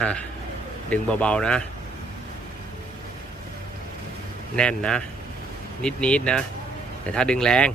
อะดึงเบาๆนะ แน่นนะ นิดๆนะ แต่ถ้าดึงแรง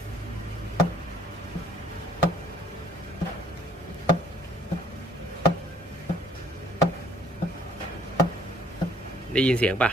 ได้ยินเสียงปะ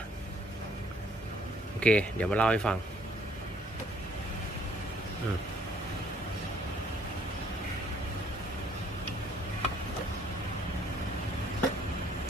โอเค เดี๋ยวมาเล่าให้ฟัง อืม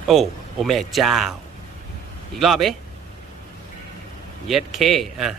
โอ้โอแม่เจ้า อีกรอบเอ๊ะเย็ดเคอะ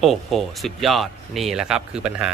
โอ้โห สุดยอดนี่แหละครับคือปัญหา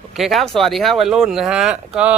โอเคครับ สวัสดีครับวัยรุ่นนะฮะ ก็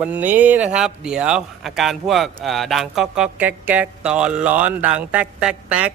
วันนี้นะครับ เดี๋ยวอาการพวกดังก็ก็แก๊กแก๊กตอนร้อนดังแตกแตกแตก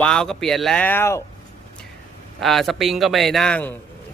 วาล์วก็เปลี่ยนแล้วสปริงก็ไม่นั่ง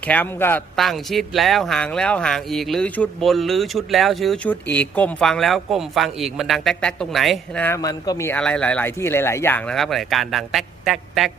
แคมป์ก็ตั้งชิดแล้วห่างแล้วห่างอีกหรือชุดบนหรือชุดแล้วชื้อชุดอีกก้มฟังแล้วก้มฟังอีกมันดังแตกแตกตรงไหนนะมันก็มีอะไรหลาย ๆ ที่หลาย ๆ อย่างนะครับในการดังแตกแตกแตก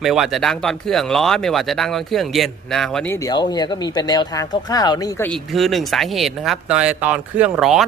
ไม่ว่าจะดังตอนเครื่องร้อนไม่ว่าจะดังตอนเครื่องเย็นนะวันนี้เดี๋ยวเฮียก็มีเป็นแนวทางคร่าวๆนี่ก็อีกคือหนึ่งสาเหตุนะครับในตอนเครื่องร้อน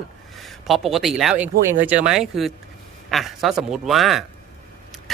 พอปกติแล้วเองพวกเองเคยเจอไหมคืออะซะสมมติว่า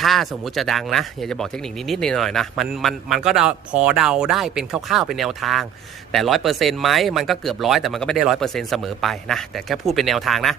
ถ้าสมมุติจะดังนะอยากจะบอกเทคนิคนิดๆหน่อยนะมันมันมันก็พอเดาได้เป็นคร่าวๆเป็นแนวทาง แต่ร้อยเปอร์เซ็นต์ไหมมันก็เกือบร้อยแต่มันก็ไม่ได้ร้อยเปอร์เซ็นต์เสมอไปนะแต่แค่พูดเป็นแนวทางนะ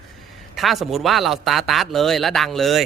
ถ้าสมมุติว่าเราสตาร์ทเลยแล้วดังเลย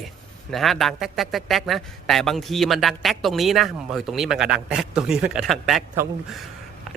นะฮะดังแต๊กแต๊กแต๊กแต๊กนะแต่บางทีมันดังแต๊กตรงนี้นะเฮ้ยตรงนี้มันก็ดังแต๊กตรงนี้มันก็ดังแต๊กทั้ง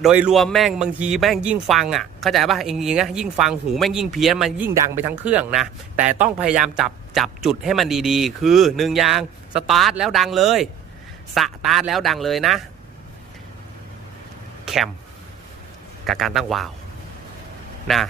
โดยรวมแม่งบางทีแม่งยิ่งฟังอะเข้าใจป่ะเองจริงๆนะยิ่งฟังหูแม่งยิ่งเพี้ยนมันยิ่งดังไปทั้งเครื่องนะแต่ต้องพยายามจับจับจุดให้มันดีๆ คือหนึ่งอย่าง สตาร์ทแล้วดังเลยสตาร์ทแล้วดังเลยนะ แคมกับการตั้งวาล์วนะ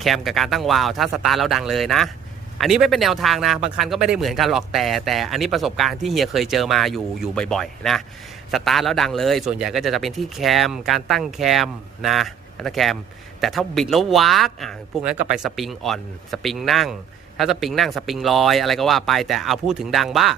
แคมกับการตั้งวาล์วถ้าสตาร์ทแล้วดังเลยนะ อันนี้ไม่เป็นแนวทางนะ บางคันก็ไม่ได้เหมือนกันหรอกแต่ แต่อันนี้ประสบการณ์ที่เฮียเคยเจอมาอยู่อยู่บ่อยๆนะสตาร์ทแล้วดังเลย ส่วนใหญ่ก็จะเป็นที่แคมการตั้งแคมนะตั้งแคมแต่ถ้าบิดแล้ววากอะพวกนั้นก็ไปสปริงอ่อนสปริงนั่ง ถ้าสปริงนั่งสปริงลอยอะไรก็ว่าไปแต่เอาพูดถึงดังบ้า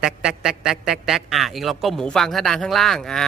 แตกแตกแตกแตกแตกแตกอะเองเราก็หมูฟังถ้าดังข้างล่างอะ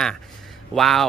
วาว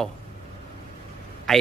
ไอ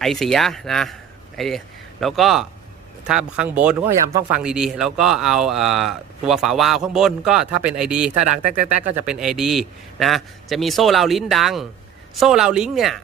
ไอเสียนะไอแล้วก็ถ้าข้างบนก็พยายามฟังฟังดีๆ แล้วก็เอาตัวฝาวาล์วข้างบนก็ถ้าเป็น ID ถ้าดังแต๊กๆๆก็จะเป็น ID นะจะมีโซ่เราลิ้นดัง โซ่เราลิ้นเนี่ย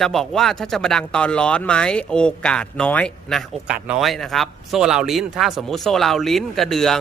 จะบอกว่าถ้าจะมาดังตอนร้อนไหมโอกาสน้อยนะโอกาสน้อยนะครับ โซ่เราลิ้นถ้าสมมุติโซ่เราลิ้นกระเดือง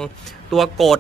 ตัวกด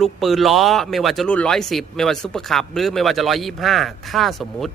ลูกปืนล้อไม่ว่าจะรุ่น 110 ไม่ว่าซุปเปอร์คับหรือไม่ว่าจะ 125 ถ้าสมมุติ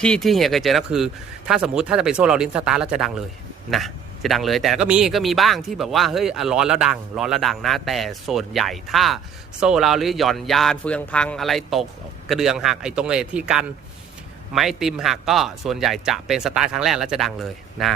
ที่ที่เฮียเคยเจอนะคือ ถ้าสมมุติถ้าจะเป็นโซ่เราลิ้นสตาร์แล้วจะดังเลยนะจะดังเลยแต่ก็มีก็มีบ้างที่แบบว่าเฮ้ยร้อนแล้วดัง ร้อนแล้วดังนะ แต่ส่วนใหญ่ถ้าโซ่เราหรือหย่อนยานเฟืองพังอะไรตกกระเดืองหักไอ้ตรงไอ้ที่กันไม้ติมหักก็ส่วนใหญ่จะเป็นสตาร์ครั้งแรกแล้วจะดังเลยนะ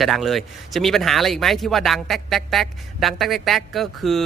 จะดังเลย จะมีปัญหาอะไรอีกไหมที่ว่าดังแต๊กแต๊กแต๊กดังแต๊กแต๊กแต๊กก็คือ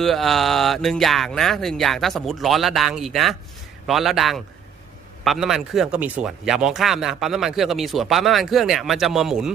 หนึ่งอย่างนะหนึ่งอย่างถ้าสมมติร้อนแล้วดังอีกนะ ร้อนแล้วดังปั๊มน้ำมันเครื่องก็มีส่วน อย่ามองข้ามนะปั๊มน้ำมันเครื่องก็มีส่วนปั๊มน้ำมันเครื่องเนี่ยมันจะมาหมุน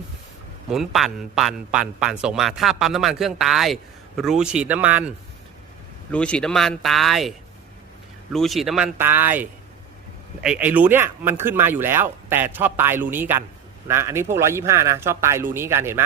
หมุนปั่นปั่นปั่นปั่นส่งมา ถ้าปั๊มน้ำมันเครื่องตาย รูฉีดน้ำมัน รูฉีดน้ำมันตาย รูฉีดน้ำมันตายไอไอรูเนี้ยมันขึ้นมาอยู่แล้ว แต่ชอบตายรูนี้กัน นะอันนี้พวก125นะชอบตายรูนี้กันเห็นไหม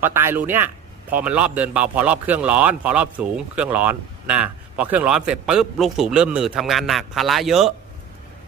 พอตายรูเนี้ยพอมันรอบเดินเบา พอรอบเครื่องร้อน พอรอบสูงเครื่องร้อนนะพอเครื่องร้อนเสร็จปุ๊บลูกสูบเริ่มหนืดทำงานหนักภาระเยอะ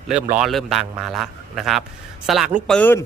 เริ่มร้อนเริ่มดังมาละนะครับ สลักลูกปืน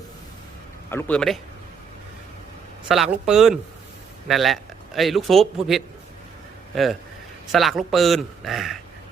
เอาลูกปืนมาดิสลักลูกปืนนั่นแหละเอ้ยลูกซุปพูดผิดเออสลักลูกปืนอ่า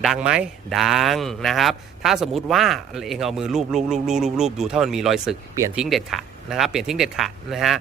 ดังไหมดังนะครับ ถ้าสมมุติว่าเองเอามือรูปรูปรูปรูปรูปรูปดูถ้ามันมีรอยสึกเปลี่ยนทิ้งเด็ดขาด นะครับเปลี่ยนทิ้งเด็ดขาดนะฮะ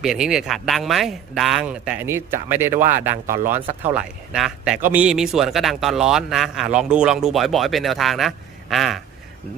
เปลี่ยนทิ้งเด็ดขาดดังไหมดัง แต่อันนี้จะไม่ได้ว่าดังตอนร้อนสักเท่าไหร่นะแต่ก็มีมีส่วนก็ดังตอนร้อนนะอ่าลองดูลองดูบ่อยๆเป็นแนวทางนะอ่า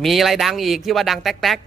มีอะไรดังอีกที่ว่าดังแต๊ก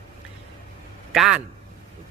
ๆก้าน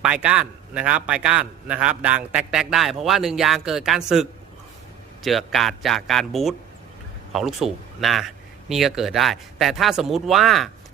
ปลายก้านนะครับปลายก้านนะครับดังแตกๆได้ เพราะว่าหนึ่งยางเกิดการสึกเจือกกาดจากการบูตของลูกสูบนะนี่ก็เกิดได้ แต่ถ้าสมมุติว่า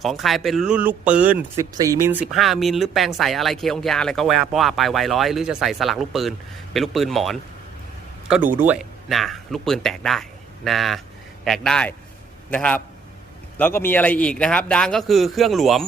ของใครเป็นรุ่นลูกปืน 14 มิล 15 มิล หรือแปลงใส่อะไรเคองยาอะไรก็แวะเพราะว่าไปไวร้อย หรือจะใส่สลักลูกปืน เป็นลูกปืนหมอน ก็ดูด้วยนะลูกปืนแตกได้นะแตกได้นะครับ แล้วก็มีอะไรอีกนะครับ ดังก็คือเครื่องหลวม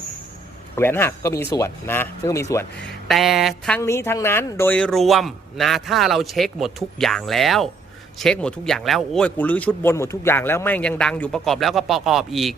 แหวนหักก็มีส่วนนะซึ่งก็มีส่วน แต่ทั้งนี้ทั้งนั้นโดยรวมนะถ้าเราเช็คหมดทุกอย่างแล้วเช็คหมดทุกอย่างแล้วโอ้ยกูรื้อชุดบนหมดทุกอย่างแล้วแม่งยังดังอยู่ประกอบแล้วก็ประกอบอีก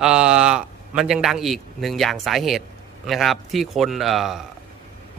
เอ่อ มันยังดังอีกหนึ่งอย่างสาเหตุนะครับที่คน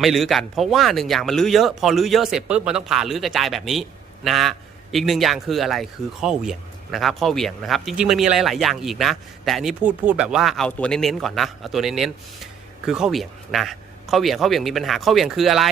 ไม่รื้อกัน เพราะว่าหนึ่งอย่างมันรื้อเยอะ พอรื้อเยอะเสร็จปุ๊บมันต้องผ่ารื้อกระจายแบบนี้นะฮะอีกหนึ่งอย่างคืออะไรคือข้อเหวี่ยงนะครับข้อเหวี่ยงนะครับจริงๆมันมีอะไรหลายอย่างอีกนะ แต่อันนี้พูดพูดแบบว่าเอาตัวเน้นๆก่อนนะเอาตัวเน้นๆคือข้อเหวี่ยงนะข้อเหวี่ยงข้อเหวี่ยงมีปัญหาข้อเหวี่ยงคืออะไร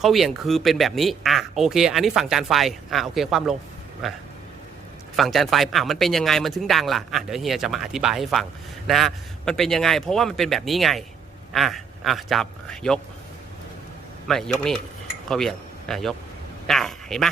ข้อเหวี่ยงคือเป็นแบบนี้อะโอเค อันนี้ฝั่งจานไฟอะโอเคคว่ำลงอะ ฝั่งจานไฟอะมันเป็นยังไงมันถึงดังล่ะอะเดี๋ยวเฮียจะมาอธิบายให้ฟังนะฮะมันเป็นยังไง เพราะว่ามันเป็นแบบนี้ไงอะอะจับยก ไม่ยกนี่ข้อเหวี่ยงอะยกอะเห็นไหม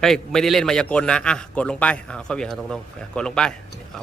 เฮ้ยไม่ได้เล่นมายากลนะอะกดลงไปอะข้อเหวี่ยงเอาตรงๆอะกดลงไปเอา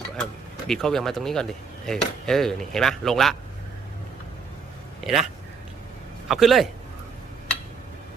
บิดข้อเหวี่ยงมาตรงนี้ก่อนดิเออเออนี่เห็นไหมลงละเห็นนะเอาขึ้นเลย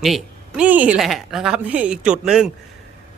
นี่นี่แหละนะครับ นี่อีกจุดหนึ่ง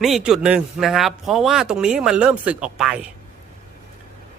นี่อีกจุดหนึ่งนะครับ เพราะว่าตรงนี้มันเริ่มสึกออกไป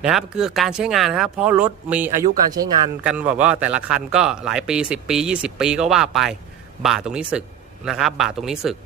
นะครับ คือการใช้งานนะครับ เพราะรถมีอายุการใช้งานกันแบบว่าแต่ละคันก็หลายปี 10 ปี 20 ปีก็ว่าไป บาทตรงนี้สึกนะครับ บาทตรงนี้สึก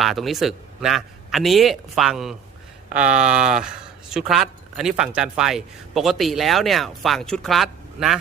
บาทตรงนี้สึกนะ อันนี้ฝั่งชุดคลัตช์อันนี้ฝั่งจานไฟ ปกติแล้วเนี่ยฝั่งชุดคลัตช์นะ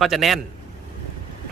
ก็จะแน่น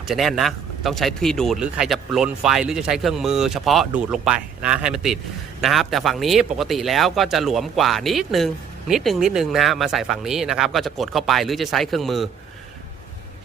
จะแน่นนะ ต้องใช้ที่ดูดหรือใครจะลนไฟหรือจะใช้เครื่องมือเฉพาะดูดลงไปนะให้มันติดนะครับ แต่ฝั่งนี้ปกติแล้วก็จะหลวมกว่านิดนึงนิดนึงนิดนึงนะมาใส่ฝั่งนี้นะครับ ก็จะกดเข้าไปหรือจะใช้เครื่องมือ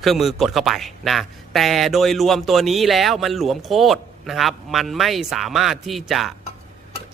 เครื่องมือกดเข้าไปนะแต่โดยรวมตัวนี้แล้วมันหลวมโคตรนะครับ มันไม่สามารถที่จะ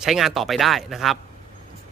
ใช้งานต่อไปได้นะครับ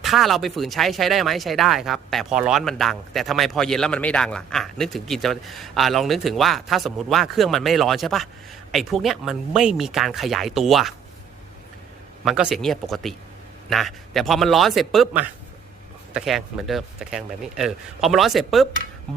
ถ้าเราไปฝืนใช้ใช้ได้ไหมใช้ได้ครับ แต่พอร้อนมันดัง แต่ทำไมพอเย็นแล้วมันไม่ดังล่ะอะนึกถึงกินจะลองนึกถึงว่าถ้าสมมุติว่าเครื่องมันไม่ร้อนใช่ปะไอ้พวกเนี้ยมันไม่มีการขยายตัว มันก็เสียงเงียบปกตินะแต่พอมันร้อนเสร็จปุ๊บมาตะแคงเหมือนเดิมตะแคงแบบนี้เออพอมันร้อนเสร็จปุ๊บ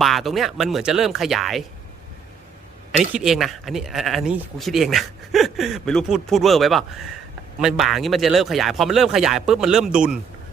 บ่าตรงเนี้ยมันเหมือนจะเริ่มขยาย อันนี้คิดเองนะอันนี้อันนี้กูคิดเองนะไม่รู้พูดพูดเวอร์ไปเปล่ามันบ่างนี้มันจะเริ่มขยาย พอมันเริ่มขยายปุ๊บมันเริ่มดุล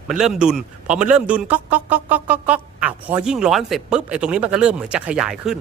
มันเริ่มดุลพอมันเริ่มดุลก๊อกก๊อกก๊อกก๊อกก๊อกก๊อกอะพอยิ่งร้อนเสร็จปุ๊บไอ้ตรงนี้มันก็เริ่มเหมือนจะขยายขึ้น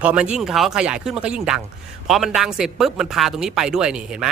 พอมันยิ่งเขาขยายขึ้นมันก็ยิ่งดัง พอมันดังเสร็จปุ๊บมันพาตรงนี้ไปด้วยนี่เห็นไหม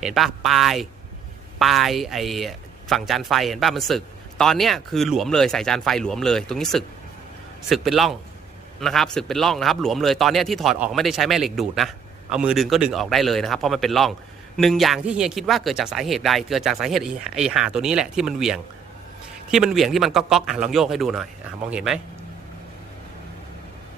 เห็นปะปลายปลายไอ้ฝั่งจานไฟเห็นปะมันสึก ตอนเนี้ยคือหลวมเลยใส่จานไฟหลวมเลย ตรงนี้สึกสึกเป็นร่องนะครับสึกเป็นร่องนะครับ หลวมเลยตอนเนี้ยที่ถอดออกไม่ได้ใช้แม่เหล็กดูดนะเอามือดึงก็ดึงออกได้เลยนะครับเพราะมันเป็นร่อง หนึ่งอย่างที่เฮียคิดว่าเกิดจากสาเหตุใด เกิดจากสาเหตุไอ้ไอหาตัวนี้แหละที่มันเหวี่ยง ที่มันเหวี่ยงที่มันก๊อกก๊อกอะลองโยกให้ดูหน่อยอะมองเห็นไหม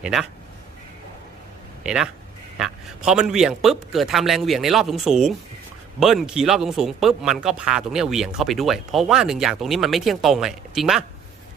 เห็นนะเห็นนะอะพอมันเหวี่ยงปุ๊บเกิดทำแรงเหวี่ยงในรอบสูงสูงเบิ้ลขี่รอบสูงสูงปุ๊บมันก็พาตรงเนี้ยเหวี่ยงเข้าไปด้วย เพราะว่าหนึ่งอย่างตรงนี้มันไม่เที่ยงตรงไงจริงปะ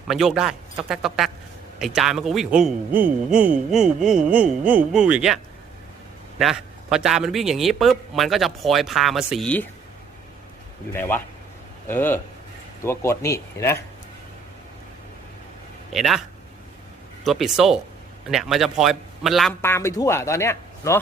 มันโยกได้ตอกแตกตอกแตกไอ้จานมันก็วิ่งวู้วู้วู้วู้วู้วู้วู้วู้อย่างเงี้ยนะ อจานมันวิ่งอย่างนี้ปุ๊บมันก็จะพลอยพามาสี อยู่ไหนวะ เออ ตัวกดนี่เห็นนะ เห็นนะ ตัวปิดโซ่เนี่ยมันจะพลอยมันลามปามไปทั่วตอนเนี้ยเนาะ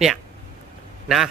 เนี่ยนะ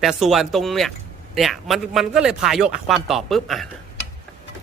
แต่ส่วนตรงเนี่ยเนี่ยมันมันก็เลยพายกอะความต่อปุ๊บอะ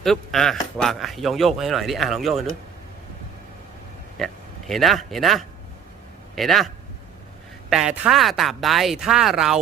ปึ๊บอะวางอะยองโยกให้หน่อยดิอะลองโยกกันดูเนี่ยเห็นนะเห็นนะเห็นนะ แต่ถ้าตราบใดถ้าเรา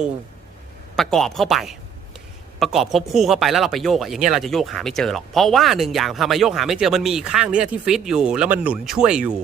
ประกอบเข้าไป ประกอบครบคู่เข้าไปแล้วเราไปโยกอะอย่างเงี้ยเราจะโยกหาไม่เจอหรอก เพราะว่าหนึ่งอย่างทำไมโยกหาไม่เจอมันมีอีกข้างเนี้ยที่ฟิตอยู่ แล้วมันหนุนช่วยอยู่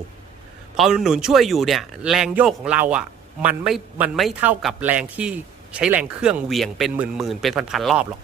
พอหนุนช่วยอยู่เนี่ย แรงโยกของเราอะมันไม่มันไม่เท่ากับแรงที่ใช้แรงเครื่องเหวี่ยงเป็นหมื่นหมื่นเป็นพันพันรอบหรอก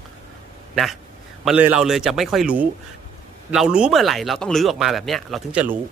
นะมันเลยเราเลยจะไม่ค่อยรู้ เรารู้เมื่อไหร่เราต้องลื้อออกมาแบบเนี้ยเราถึงจะรู้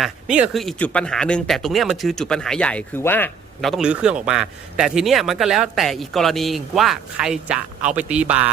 นะนี่ก็คืออีกจุดปัญหาหนึ่งแต่ตรงเนี้ยมันคือจุดปัญหาใหญ่คือว่า เราต้องรื้อเครื่องออกมา แต่ทีเนี้ยมันก็แล้วแต่อีกกรณีว่าใครจะเอาไปตีบา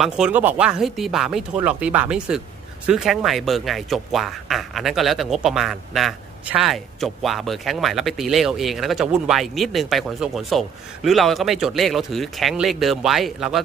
บางคนก็บอกว่าเฮ้ยตีบาไม่ทนหรอกตีบาไม่สึก ซื้อแข้งใหม่เบิกไงจบกว่าอะอันนั้นก็แล้วแต่งบประมาณนะใช่จบกว่าเบิกแข้งใหม่แล้วไปตีเลขเอาเองอันนั้นก็จะวุ่นวายอีกนิดนึงไปขนส่งขนส่ง หรือเราก็ไม่จดเลขเราถือแข้งเลขเดิมไว้เราก็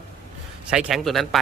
ใช้แข้งตัวนั้นไป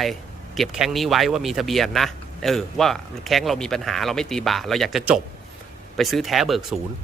เก็บแข้งนี้ไว้ว่ามีทะเบียนนะเออว่าแข้งเรามีปัญหาเราไม่ตีบาเราอยากจะจบ ไปซื้อแท้เบิกศูนย์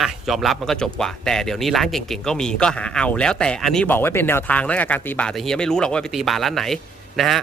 อะยอมรับมันก็จบกว่า แต่เดี๋ยวนี้ร้านเก่งๆก็มีก็หาเอาแล้วแต่อันนี้บอกไว้เป็นแนวทางนะการตีบาทแต่เฮียไม่รู้หรอกว่าไปตีบาทร้านไหนนะฮะ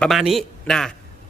ประมาณนี้นะ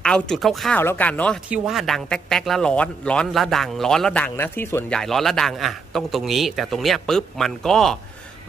เอาจุดคร่าวๆแล้วกันเนาะที่ว่าดังแต๊กๆแล้วร้อนร้อนแล้วดัง ร้อนแล้วดังนะที่ส่วนใหญ่ร้อนแล้วดังอะต้องตรงนี้ แต่ตรงเนี้ยปุ๊บมันก็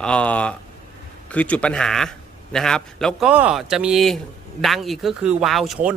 เอ่อคือจุดปัญหานะครับ แล้วก็จะมีดังอีกก็คือวาวชน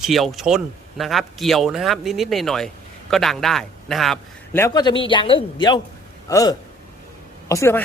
เฉียวชนนะครับ เกี่ยวนะครับนิดๆหน่อยๆ ก็ดังได้นะครับ แล้วก็จะมีอีกอย่างหนึ่งเดี๋ยว เออ เอาเสื้อมา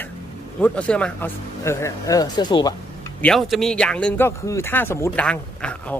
รุดเอาเสื้อมาเอาเออเออเสื้อสูบอะเดี๋ยวจะมีอีกอย่างหนึ่งก็คือถ้าสมมติดังอะเอา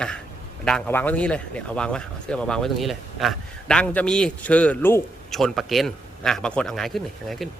อะดังเอาวางไว้ตรงนี้เลยเนี่ยเอาวางไว้เอาเสื้อมาวางไว้ตรงนี้เลยอะดังจะมีเชิญลูกชนประเกนอะบางคนเอาไงายขึ้นนี่เอาไงายขึ้น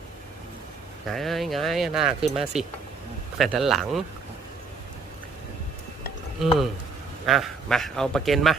ไงายไงายหน้าขึ้นมาสิแต่ด้านหลัง อืมอะมาเอาประเกนมา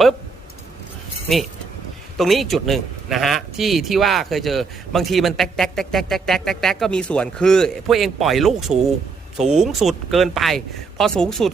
ปุ๊บ นี่ตรงนี้อีกจุดหนึ่งนะฮะที่ที่ว่าเคยเจอบางทีมันแตกแตกแตกแตกแตกแตกแตกแตกก็มีส่วนคือพวกเองปล่อยลูกสูงสูงสุดเกินไป พอสูงสุด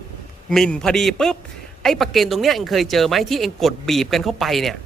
หมิ่นพอดีปุ๊บไอ้ประเกนตรงเนี้ยเองเคยเจอไหมที่เองกดบีบกันเข้าไปเนี่ย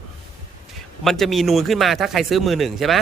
มันจะมีนูนขึ้นมาถ้าใครซื้อมือหนึ่งใช่ไหม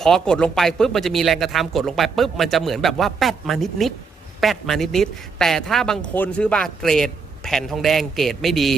พอกดลงไปปุ๊บมันจะมีแรงกระทำกดลงไปปุ๊บมันจะเหมือนแบบว่าแป๊ดมานิดนิดแป๊ดมานิดนิดแต่ถ้าบางคนซื้อบาเกรดแผ่นทองแดงเกรดไม่ดี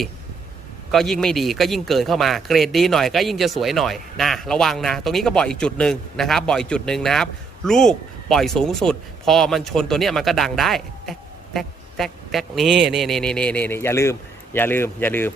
ก็ยิ่งไม่ดีก็ยิ่งเกินเข้ามา เกรดดีหน่อยก็ยิ่งจะสวยหน่อยนะระวังนะ ตรงนี้ก็บ่อยอีกจุดหนึ่งนะครับ บ่อยอีกจุดหนึ่งนะครับลูกปล่อยสูงสุด พอมันชนตัวเนี้ยมันก็ดังได้แต๊กแต๊กแต๊กแต๊กนี่นี่นี่นี่นี่นี่อย่าลืม อย่าลืม อย่าลืม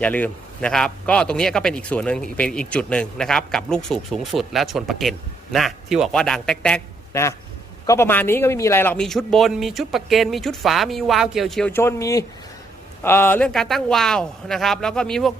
อย่าลืมนะครับ ก็ตรงนี้ก็เป็นอีกส่วนหนึ่งเป็นอีกจุดหนึ่งนะครับ กับลูกสูบสูงสุดและชนประเก็นนะที่บอกว่าดังแต๊กแต๊กนะก็ประมาณนี้ก็ไม่มีอะไรหรอกมีชุดบน มีชุดประเก็นมีชุดฝา มีวาล์วเกี่ยวเฉียวชนมี เเรื่องการตั้งวาล์วนะครับ แล้วก็มีพวก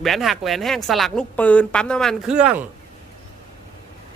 แหวนหักแหวนแห้งสลักลูกปืน ปั๊มน้ำมันเครื่อง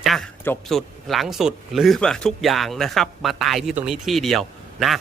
อะจบสุดหลังสุดหรือมาทุกอย่างนะครับ มาตายที่ตรงนี้ที่เดียวนะ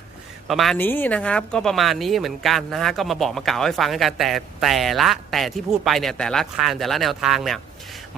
ประมาณนี้นะครับก็ประมาณนี้เหมือนกันนะฮะก็มาบอกมากล่าวให้ฟังกันแต่แต่ละแต่ที่พูดไปเนี่ยแต่ละทางแต่ละแนวทางเนี่ย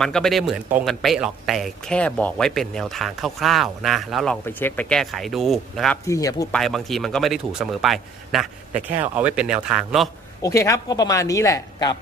มันก็ไม่ได้เหมือนตรงกันเป๊ะหรอกแต่แค่บอกไว้เป็นแนวทางคร่าวๆนะแล้วลองไปเช็คไปแก้ไขดูนะครับที่เฮียพูดไปบางทีมันก็ไม่ได้ถูกเสมอไปนะแต่แค่เอาไว้เป็นแนวทางเนาะโอเคครับก็ประมาณนี้แหละกับ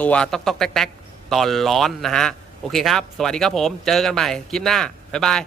ตัวต๊อกต๊อกแต๊กแต๊กตอนร้อนนะฮะโอเคครับ สวัสดีครับผม เจอกันใหม่คลิปหน้าบ๊ายบาย